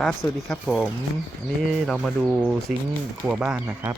ครับสวัสดีครับผมวันนี้เรามาดูซิงค์ครัวบ้านนะครับ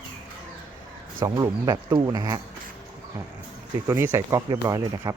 สองหลุมแบบตู้นะฮะสิตัวนี้ใส่ก๊อกเรียบร้อยเลยนะครับ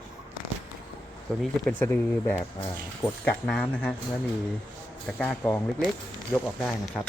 ตัวนี้จะเป็นสะดือแบบกดกักน้ำนะฮะแล้วมีตะกร้ากองเล็กๆ ยกออกได้นะครับ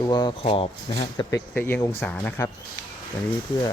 ตัวขอบนะฮะจะเป็กจะเอียงองศานะครับตัวนี้เพื่อ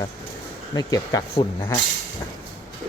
ไม่เก็บกักฝุ่นนะฮะ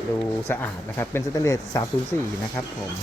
ดูสะอาดนะครับเป็นสแตนเลส304 นะครับผม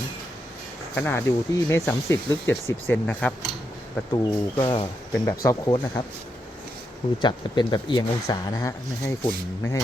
ขนาดอยู่ที่เมตรสามสิบลึกเจ็ดสิบเซนนะครับ ประตูก็เป็นแบบซอฟโค้ดนะครับมือจับจะเป็นแบบเอียงองศานะฮะไม่ให้ฝุ่นไม่ให้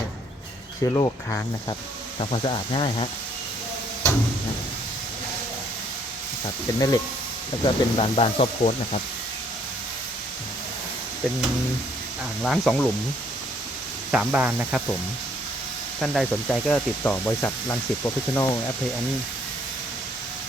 เชื้อโรคค้างนะครับทำความสะอาดง่ายฮะครับเป็นแม่เหล็กแล้วก็เป็นบานบานซอฟโค้ดนะครับ เป็นอ่างล้างสองหลุมสามบานนะครับผมท่านใดสนใจก็ติดต่อบริษัทลังสิตโปรเฟชชั่นอลแอปเพลน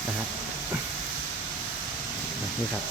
นะฮะ นี่ครับ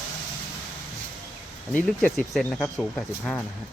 อันนี้ลึก 70 เซนนะครับ สูง 85 นะฮะ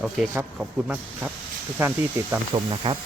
โอเคครับ ขอบคุณมากครับ ทุกท่านที่ติดตามชมนะครับ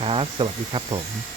ครับ สวัสดีครับผม